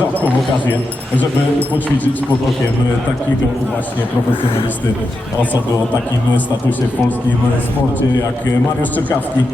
naprawdę rzadką okazję, żeby poćwiczyć pod okiem takiego właśnie profesjonalisty, osoby o takim statusie w polskim sporcie jak Mariusz Czerkawski,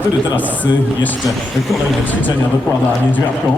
który teraz jeszcze kolejne ćwiczenia dokłada niedźwiadką.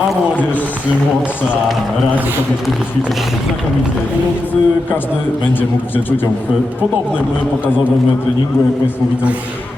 A młodzież młodsza radzi sobie z tymi ćwiczeniami znakomicie. No, y, Każdy będzie mógł wziąć udział w podobnym pokazowym treningu, jak Państwo widzą.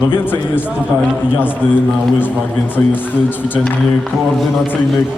No więcej jest tutaj jazdy na łyżwach, więcej jest ćwiczeń koordynacyjnych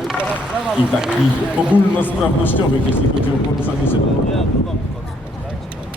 i takich ogólnosprawnościowych, jeśli chodzi o poruszanie się.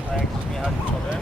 Tak jak żeśmy jechali przodem,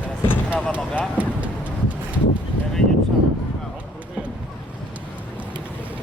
teraz prawa noga,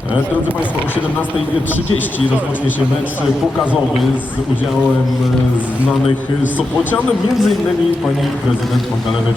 Drodzy Państwo, o 17.30 rozpocznie się mecz pokazowy z udziałem e, znanych Sopocian, między innymi pani prezydent Magdaleny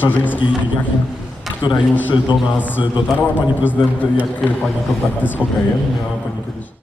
Czarzyńskiej-Jachim, która już do nas dotarła. Pani prezydent, jak Pani kontakty z hokejem? Miała Pani kiedyś...